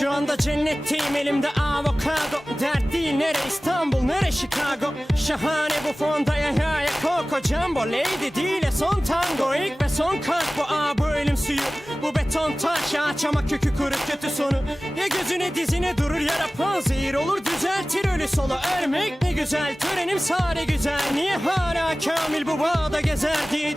Şu anda cennetteyim elimde avokado. Dert değil nere İstanbul nere Chicago? Şahane bu fonda ya ya ya Coco Jumbo. Lady değil ya son tango ilk ve son kalk bu aa bu ölüm suyu. Bu beton taş ağaç ama kökü kuru kötü sonu. Ya gözüne dizine durur ya da panzehir olur Düzeltir ölü solu ermek ne güzel Törenim sare güzel. Niye hala kamil bu bağda gezer diye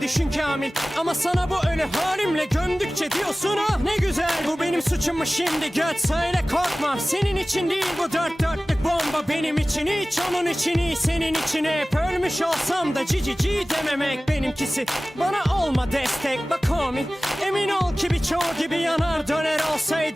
düşün kamil? Ama sana bu ölü halimle gömdükçe diyorsun ah ne güzel Bu benim suçum mu şimdi göt söyle korkma. Senin için değil bu dört dörtlük bomba Benim için. Hiç onun için iyi senin için hep Ölmüş olsam da cici ci dememek benimkisi. Bana olma destek bak homie Emin ol ki birçoğu gibi yanar döner olsaydım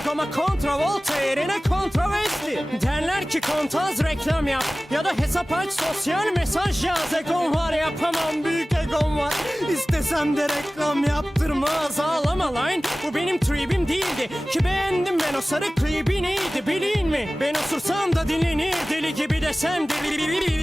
derdim egoma kontravolta yerine kontravesti Derler ki kontaz reklam yap ya da hesap aç sosyal mesaj yaz. Egom var yapamam büyük egom var. İstesem de reklam yaptırmaz. Ağlama lan Bu benim tribim değildi. Ki beğendim ben o sarı klibi neydi bilin mi? Ben osursam da dinlenir deli gibi desem deli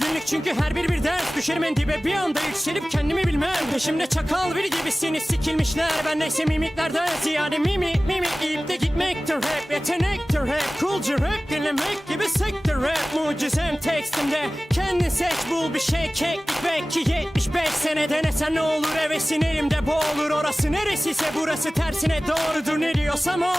bugünlük çünkü her bir bir ders Düşerim en dibe. Bir anda yükselip kendimi bilmem. Peşimde çakal bir gibisiniz sikilmişler. Ben neyse mimiklerden ziyade mimi mimi İyip de gitmektir rap yetenektir rap. Coolcu rap dinlemek gibi sektir rap. Mucizem tekstimde kendin seç bul bir şey. Keklik Belki 75 sene. Denesen ne olur hevesin elimde boğulur. Orası neresiyse burası tersine doğrudur. Ne diyorsam o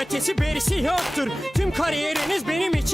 ötesi berisi yoktur. Tüm kariyeriniz benim için